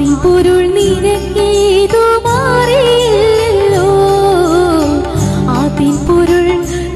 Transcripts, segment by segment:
അതിൻ പൊരുൾ നിനക്കേതു മാറിയില്ലല്ലോ? അതിൻ പൊരുൾ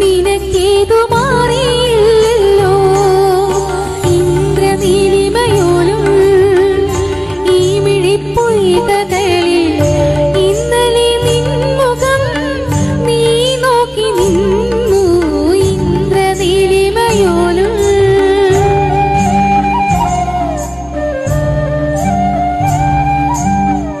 നിനക്കേതു മാറിയില്ലല്ലോ? ഇന്ദ്രനീലിമയോലും ഈ മിഴിപ്പൊയ്കതേ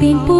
pintu